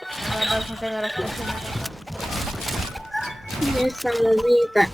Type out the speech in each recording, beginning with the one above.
Dobra, już możemy rozpoczynać. Niesamowite.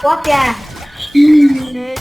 Chłopie! Trzy, cztery,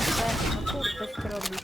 no kurde, co ty robisz?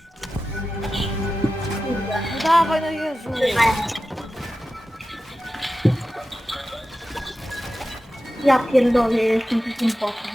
No dawaj, no Jezu. Ja pierdolę, jestem takim potem.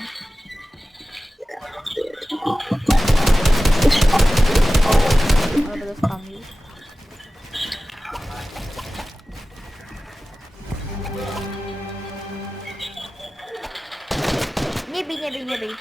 Nie bij.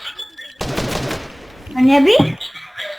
A nie bij?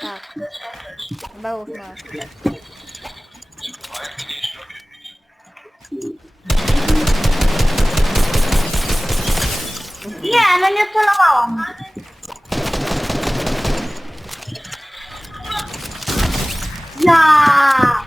Tak. Chyba już masz. Nie, no nie celowałam. Ja!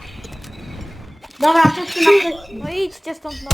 Dobra, wszyscy na wszyscy. No idźcie stąd, no.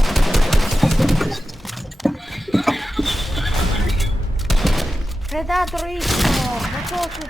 Predator, idź, no. No co ty?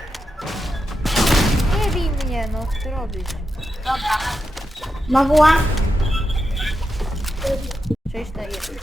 Nie bij mnie, no co ty robisz? Mogła? Cześć na jeden.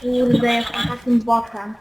Kurde, jestem takim bokiem.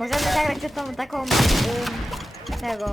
Możemy zagrać o tą taką... Ym, tego...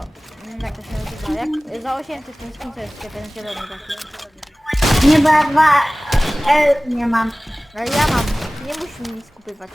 ym, Jak to się nazywa? Jak, za 800 ten skin to jest ten zielony taki. Nie, bo ja dwa L nie mam. Ale ja mam. Nie musisz mi nic kupywać.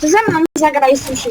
To ze mną zagraj sushi.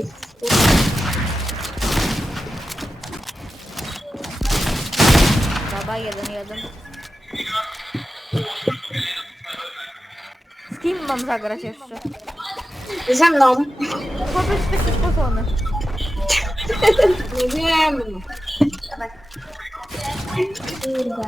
Dobra, jeden, jeden. Z kim mam zagrać jeszcze? Ze mną. Chłopiec jesteś spocony. Nie wiem. Kurde.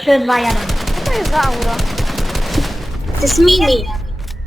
3, 2, 1. Co to jest za aura? To jest Mimi.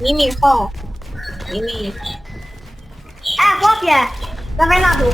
Mimi, ho. Mimi. E, chłopie! Dawaj na dół.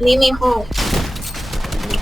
Mimi, ho. Nie.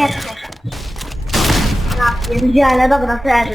Ja pierdzielę, dobra, teraz.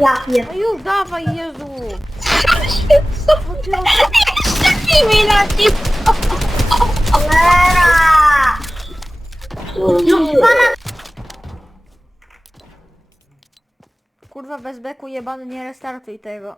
Ja pier... No już dawaj, Jezu! Co ty na tym. Cholera! Lub pana Kurwa, bez beku jebany, nie restartuj tego.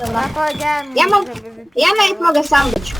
Dobra. Ja powiedziałem mu, Ja mam- żeby. Ja nawet mogę sam być.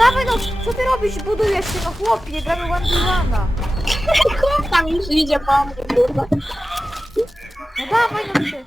Dawaj no, co ty robisz? Budujesz się, no chłopie, gramy one v one'a. Chłop tam już idzie po mnie, kurwa. No dawaj no ty.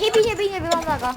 Nie bij, nie bij, nie mam laga.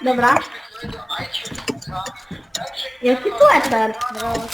Dobra. Jaki sweter? Brałoś.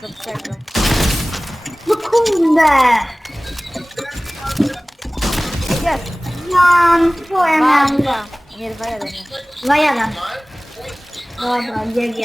Do przegrał. No kurde! Jest! Mam, Dwa, mam? dwa. Nie, dwa, jeden. Dwa jeden. Dobra, GG.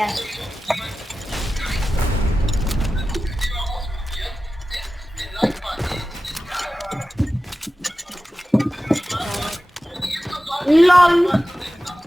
LOL!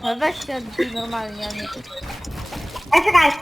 No weź się odbij normalnie, a nie... Ej, czekaj!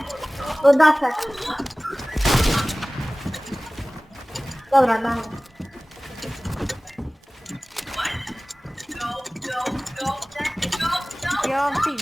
Podaszę. Dobra, damy. Ja mam ping.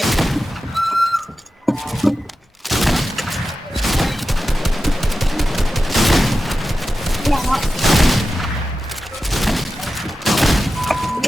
Nie no.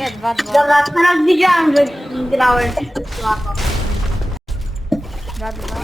Nie, dwa. 2, 2, Dobra, teraz widziałem, że grałeś słabo. 2, 2.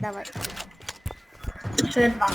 Dawaj. 3, 2.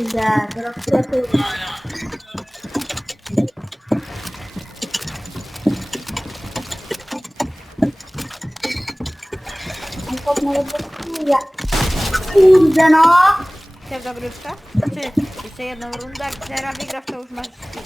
Kurde, blokuje. Kurde no! Chcesz dogrywkę? Czy jeszcze jedną rundę? Jak teraz wygrasz, to już masz spinę.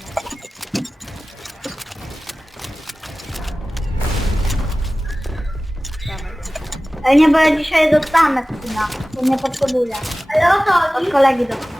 Ale nie, bo ja dzisiaj dostanę skina, to nie potrzebuję. Ale o to Od kolegi dostanę.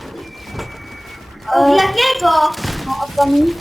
Od jakiego? No od Dominika.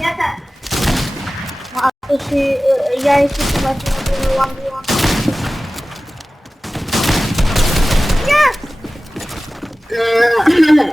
Ja też. No a to się, y, ja jeszcze chyba się nie wyłambiłam. Jest!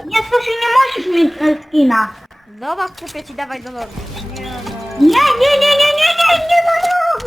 Nie, to się nie musisz mieć e, skina. Dobra, kupię ci, dawaj do lobby. Nie no. Nie, nie, nie, nie, nie, nie, nie ma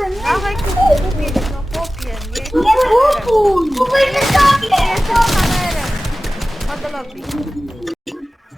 nie. Dawaj kupię, kupię, no chłopie, nie Nie kupuj, kupuj sobie. Chodź do lobby.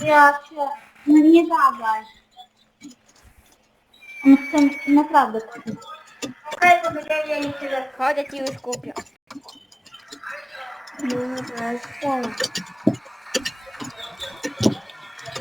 Ja cię, no nie dawaj. On chce naprawdę kupić. Okej, to będzie mieli tyle. Chodź, ja ci już kupię.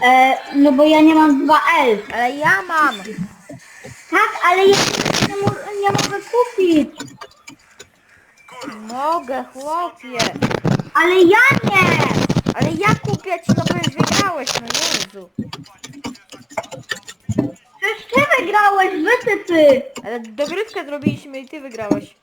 E, no bo ja nie mam 2L. Ale ja mam. Tak, ale ja nie, mo- nie mogę kupić. Mogę, chłopie. Ale ja nie. Ale ja kupię ci, no bo już wygrałeś, no Jezu. Przecież ty wygrałeś, wy ty, ty. Ale dogrywkę zrobiliśmy i ty wygrałeś.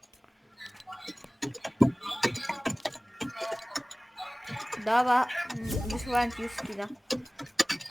Dobra, mm, wysłałem ci już skina.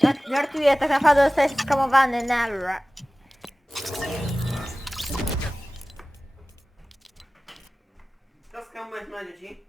Ja żartuję, tak naprawdę zostałeś skamowany na ra. Kto skamować ma dzieci?